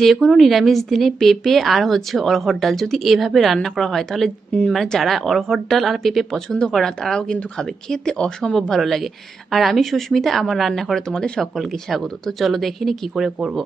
যে কোনো নিরামিষ দিনে পেঁপে আর হচ্ছে অরহর ডাল যদি এভাবে রান্না করা হয়, তাহলে মানে যারা অরহর ডাল আর পেঁপে পছন্দ করে না, তারাও কিন্তু খাবে। খেতে অসম্ভব ভালো লাগে। আর আমি সুস্মিতা, আমার রান্নাঘরে তোমাদের সকলকে স্বাগত। তো চলো দেখিনি কী করে করব।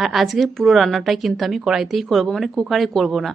আর আজকের পুরো রান্নাটাই কিন্তু আমি কড়াইতেই করব মানে কুকারে করব না।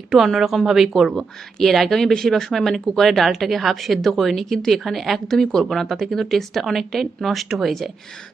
একটু অন্যরকমভাবেই করব। এর আগে আমি বেশিরভাগ সময় মানে কুকারে ডালটাকে হাফ সেদ্ধ করিনি, কিন্তু এখানে একদমই করব না, তাতে কিন্তু টেস্টটা অনেকটাই নষ্ট হয়ে যায়।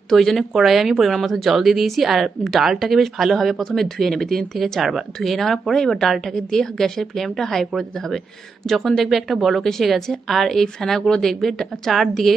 তো ওই জন্য কড়াই আমি পরিমাণ মতো জল দিয়ে দিয়েছি, আর ডালটাকে বেশ ভালোভাবে প্রথমে ধুয়ে নেবে। তিন থেকে চারবার ধুয়ে নেওয়ার পরে এবার ডালটাকে দিয়ে গ্যাসের ফ্লেমটা হাই করে দিতে হবে। যখন দেখবে একটা বলক এসে গেছে আর এই ফেনাগুলো দেখবে চারদিকে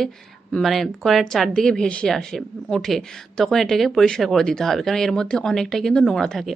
মানে কড়াইয়ের চারদিকে ভেসে আসে, ওঠে, তখন এটাকে পরিষ্কার করে দিতে হবে। কারণ এর মধ্যে অনেকটাই কিন্তু নোংরা থাকে।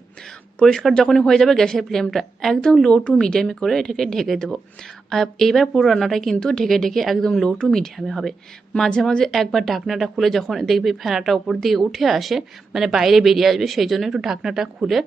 পরিষ্কার যখনই হয়ে যাবে গ্যাসের ফ্লেমটা একদম লো টু মিডিয়ামে করে এটাকে ঢেকে দেবো। আর এইবার পুরো রান্নাটা কিন্তু ঢেকে ঢেকে একদম লো টু মিডিয়ামে হবে। মাঝে মাঝে একবার ঢাকনাটা খুলে যখন দেখবে ফেনাটা উপর দিয়ে উঠে আসে মানে বাইরে বেরিয়ে আসবে, সেই জন্য একটু ঢাকনাটা খুলে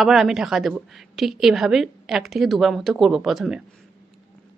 আবার আমি ঢাকা দেবো। ঠিক এভাবে এক থেকে দুবার মতো করব প্রথমে।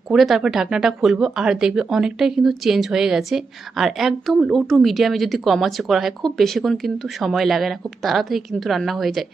করে তারপর ঢাকনাটা খুলবো, আর দেখবে অনেকটাই কিন্তু চেঞ্জ হয়ে গেছে। আর একদম লো টু মিডিয়ামে যদি কম আছে করা হয়, খুব বেশিক্ষণ কিন্তু সময় লাগে না, খুব তাড়াতাড়ি কিন্তু রান্না হয়ে যায়।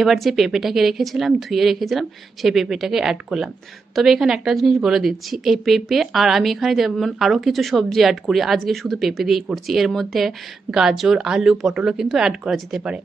এবার যে পেঁপেটাকে রেখেছিলাম, ধুয়ে রেখেছিলাম, সেই পেঁপেটাকে অ্যাড করলাম। তবে এখানে একটা জিনিস বলে দিচ্ছি, এই পেঁপে আর আমি এখানে যেমন আরও কিছু সবজি অ্যাড করি, আজকে শুধু পেঁপে দিয়েই করছি। এর মধ্যে গাজর, আলু, পটলও কিন্তু অ্যাড করা যেতে পারে।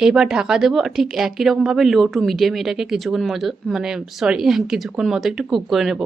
এবার ঢাকা দেবো ঠিক একই রকমভাবে লো টু মিডিয়াম এটাকে কিছুক্ষণ মতো মানে সরি কিছুক্ষণ মতো একটু কুক করে নেব।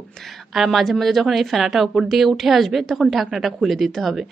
আর মাঝে মাঝে যখন এই ফেনাটা উপর দিকে উঠে আসবে, তখন ঢাকনাটা খুলে দিতে হবে।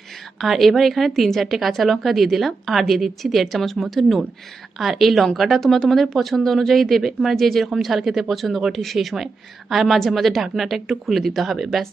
আর এবার এখানে তিন চারটে কাঁচা লঙ্কা দিয়ে দিলাম, আর দিয়ে দিচ্ছি দেড় চামচ মতো নুন। আর এই লঙ্কাটা তোমরা তোমাদের পছন্দ অনুযায়ী দেবে মানে যে যেরকম ঝাল খেতে পছন্দ করে ঠিক সেই সময়। আর মাঝে মাঝে ঢাকনাটা একটু খুলে দিতে হবে, ব্যাস।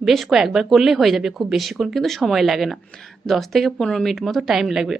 বেশ কয়েকবার করলেই হয়ে যাবে, খুব বেশিক্ষণ কিন্তু সময় লাগে না। দশ থেকে পনেরো মিনিট মতো টাইম লাগবে।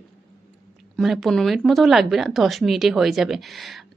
মানে পনেরো মিনিট মতো লাগবে না দশ মিনিটে হয়ে যাবে।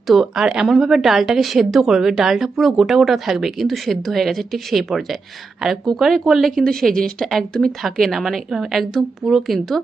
তো আর এমনভাবে ডালটাকে সেদ্ধ করবে, ডালটা পুরো গোটা গোটা থাকবে, কিন্তু সেদ্ধ হয়ে গেছে ঠিক সেই পর্যায়ে। আর কুকারে করলে কিন্তু সেই জিনিসটা একদমই থাকে না মানে একদম পুরো কিন্তু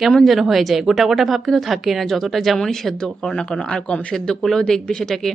কেমন যেন হয়ে যায়। গোটা গোটা ভাব কিন্তু থাকে না, যতটা যেমনই সেদ্ধ করো না কেন। আর কম সেদ্ধ করলেও দেখবে সেটাকে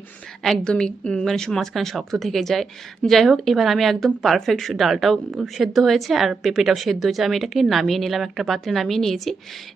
একদমই মানে মাঝখানে শক্ত থেকে যায়। যাই হোক, এবার আমি একদম পারফেক্ট ডালটাও সেদ্ধ হয়েছে আর পেঁপেটাও সেদ্ধ হয়েছে। আমি এটাকে নামিয়ে নিলাম, একটা পাত্রে নামিয়ে নিয়েছি।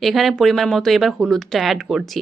এখানে পরিমাণ মতো এবার হলুদটা অ্যাড করছি।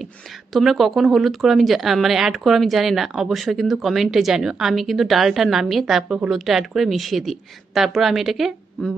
তোমরা কখন হলুদ করো আমি মানে অ্যাড করে আমি জানি না, অবশ্যই কিন্তু কমেন্টে জানিও। আমি কিন্তু ডালটা নামিয়ে তারপর হলুদটা অ্যাড করে মিশিয়ে দিই। তারপর আমি এটাকে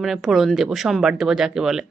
মানে ফোড়ন দেবো, সোমবার দেবো যাকে বলে।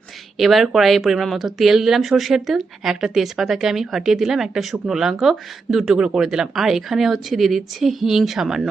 এবার কড়াইয়ে পরিমাণ মতো তেল দিলাম, সর্ষের তেল। একটা তেজপাতাকে আমি ফাটিয়ে দিলাম, একটা শুকনো লঙ্কাও দু টুকরো করে দিলাম। আর এখানে হচ্ছে দিয়ে দিচ্ছি হিং সামান্য।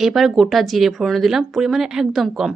এবার গোটা জিরে ফোড়ন দিলাম, পরিমাণে একদম কম।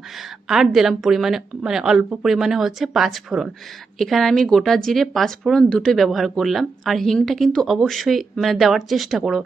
আর দিলাম পরিমাণে মানে অল্প পরিমাণে হচ্ছে পাঁচ ফোড়ন। এখানে আমি গোটা জিরে, পাঁচ ফোড়ন দুটোই ব্যবহার করলাম। আর হিংটা কিন্তু অবশ্যই মানে দেওয়ার চেষ্টা করো।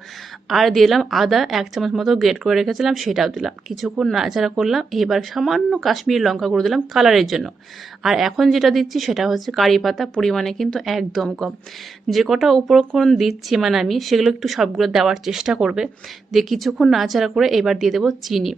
আর দিলাম আদা, এক চামচ মতো গ্রেট করে রেখেছিলাম, সেটাও দিলাম। কিছুক্ষণ নাড়াচাড়া করলাম, এবার সামান্য কাশ্মীরি লঙ্কা করে দিলাম কালারের জন্য। আর এখন যেটা দিচ্ছি সেটা হচ্ছে কারি পাতা, পরিমাণে কিন্তু একদম কম। যে কটা উপকরণ দিচ্ছি মানে আমি, সেগুলো একটু সবগুলো দেওয়ার চেষ্টা করবে। দিয়ে কিছুক্ষণ নাড়াচাড়া করে এবার দিয়ে দেবো চিনি।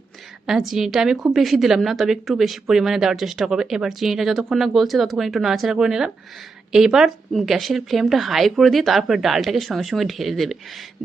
চিনিটা আমি খুব বেশি দিলাম না, তবে একটু বেশি পরিমাণে দেওয়ার চেষ্টা করবে। এবার চিনিটা যতক্ষণ না গলছে, ততক্ষণ একটু নাড়াচাড়া করে নিলাম। এইবার গ্যাসের ফ্লেমটা হাই করে দিয়ে তারপরে ডালটাকে সঙ্গে সঙ্গে ঢেলে দেবে।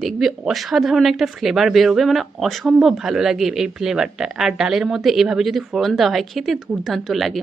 দেখবি অসাধারণ একটা ফ্লেভার বেরোবে মানে অসম্ভব ভালো লাগে এই ফ্লেভারটা। আর ডালের মধ্যে এভাবে যদি ফোড়ন দেওয়া হয়, খেতে দুর্দান্ত লাগে।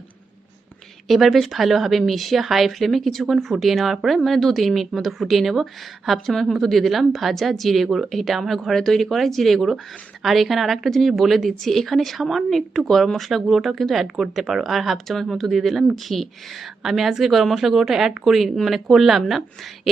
এবার বেশ ভালোভাবে মিশিয়ে হাই ফ্লেমে কিছুক্ষণ ফুটিয়ে নেওয়ার পরে মানে দু তিন মিনিট মতো ফুটিয়ে নেব। হাফ চামচ মতো দিয়ে দিলাম ভাজা জিরে গুঁড়ো, এটা আমার ঘরে তৈরি করাই জিরে গুঁড়ো। আর এখানে আর একটা জিনিস বলে দিচ্ছি, এখানে সামান্য একটু গরম মশলা গুঁড়োটাও কিন্তু অ্যাড করতে পারো। আর হাফ চামচ মতো দিয়ে দিলাম ঘি। আমি আজকে গরম মশলা গুঁড়োটা অ্যাড করি মানে করলাম না,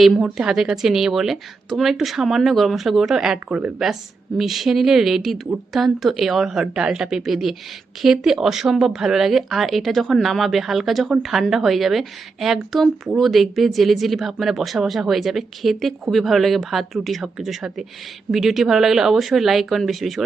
এই মুহূর্তে হাতের কাছে নিয়ে বলে। তোমরা একটু সামান্য গরম মশলা গুঁড়োটাও অ্যাড করবে, ব্যাস। মিশিয়ে নিলে রেডি দুর্দান্ত এই অরহর ডালটা পেঁপে দিয়ে। খেতে অসম্ভব ভালো লাগে আর এটা যখন নামাবে, হালকা যখন ঠান্ডা হয়ে যাবে, একদম পুরো দেখবে জেলে জেলি ভাব মানে বসা বসা হয়ে যাবে। খেতে খুবই ভালো লাগে ভাত, রুটি সব কিছুর সাথে। ভিডিওটি ভালো লাগলে অবশ্যই লাইক করুন, বেশি বেশি করে